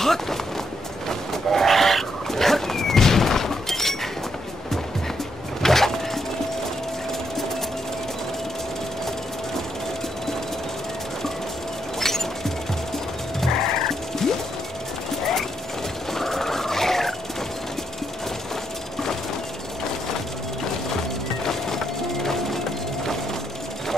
はっ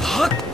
はっ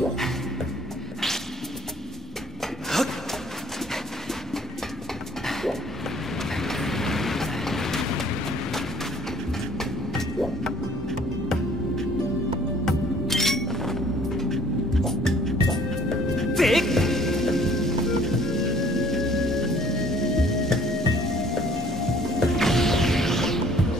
は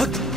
Yeah.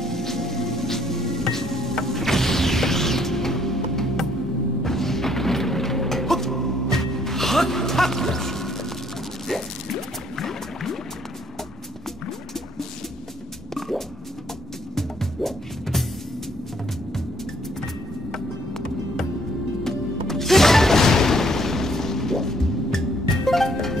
っ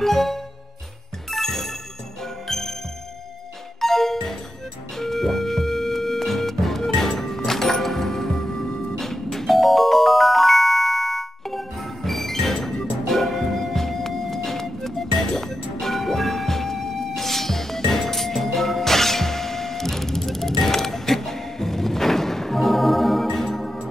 Bye.